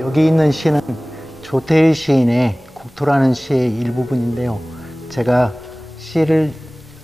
여기 있는 시는 조태일 시인의 국토라는 시의 일부분인데요. 제가 시를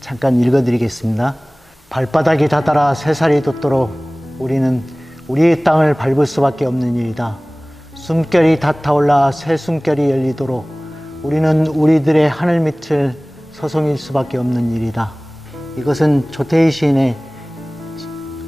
잠깐 읽어드리겠습니다. 발바닥이 닫아라 새살이 돋도록 우리는 우리의 땅을 밟을 수밖에 없는 일이다. 숨결이 닿아올라 새 숨결이 열리도록 우리는 우리들의 하늘 밑을 서성일 수밖에 없는 일이다. 이것은 조태일 시인의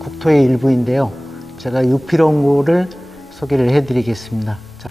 국토의 일부인데요. 제가 유필원고를 소개를 해드리겠습니다. 자,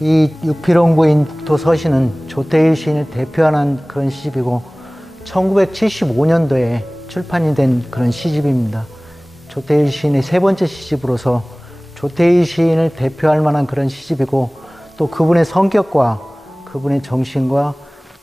이 유필원고인 국토서시는 조태일 시인을 대표하는 그런 시집이고 1975년도에 출판이 된 그런 시집입니다. 조태일 시인의 세 번째 시집으로서 조태일 시인을 대표할 만한 그런 시집이고 또 그분의 성격과 그분의 정신과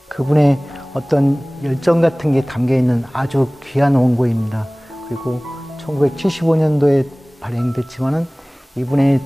그분의 어떤 열정 같은 게 담겨 있는 아주 귀한 원고입니다. 그리고 1975년도에 발행됐지만은 이분의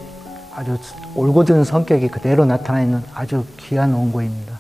아주 올곧은 성격이 그대로 나타나 있는 아주 귀한 원고입니다.